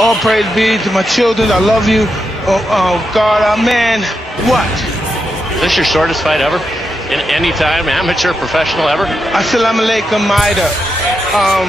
all praise be to my children. I love you. Oh, oh God, oh, man, what? Is this your shortest fight ever? In any time, amateur, professional ever? Assalamu alaikum, Maida. Um,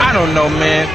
I don't know, man.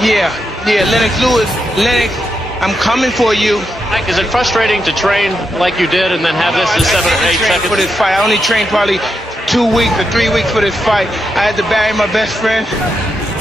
Yeah, yeah, Lennox Lewis, Lennox, I'm coming for you. Mike, is it frustrating to train like you did and then have this in seven or eight seconds? For this fight, I only trained probably two weeks or three weeks for this fight. I had to bury my best friend,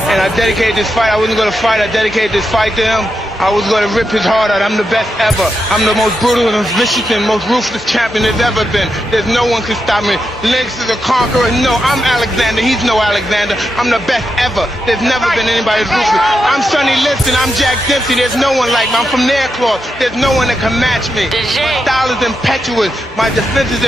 and I dedicated this fight. I wasn't gonna fight. I dedicated this fight to him. I was gonna rip his heart out. I'm the best ever. I'm the most brutal and vicious and most ruthless champion there's ever been. There's no one can stop me. Lennox is a conqueror. No, I'm Alexander. He's no Alexander. I'm the best ever. There's never been anybody as ruthless. I'm Sonny Liston. I'm Jack Dempsey. There's no one like me. I'm from Nairclaw. There's no one that can match me. My style is impetuous. My defense is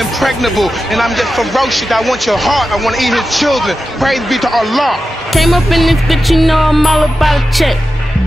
impregnable. And I'm just ferocious. I want your heart. I want to eat his children. Praise be to Allah. Came up in this bitch, you know I'm all about a check.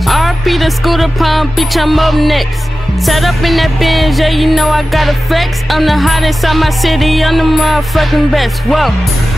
RP the scooter pump, bitch, I'm up next. Set up in that Benz, yeah, you know I got a flex. I'm the hottest out my city, I'm the motherfucking best. Whoa,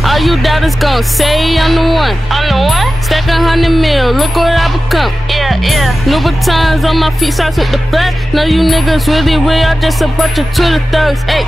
all you doubters gon' say I'm the one. I'm the one? Stack a hundred mil, look what I become. Yeah, yeah. Louboutins on my feet, socks with the black. No, you niggas really real, just a bunch of Twitter thugs. Hey.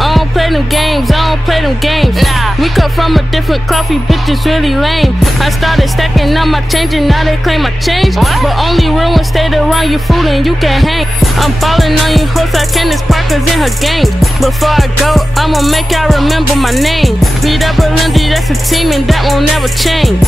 I don't play them games, I don't play them games. Nah. From a different coffee, bitches really lame. I started stacking up my change and now they claim I changed. But only real ones stayed around you fool and you can hang. I'm balling on you hoes like Candace Parker's in her game. Before I go, I'ma make y'all remember my name. Beat up a Lindy, that's a team and that won't never change.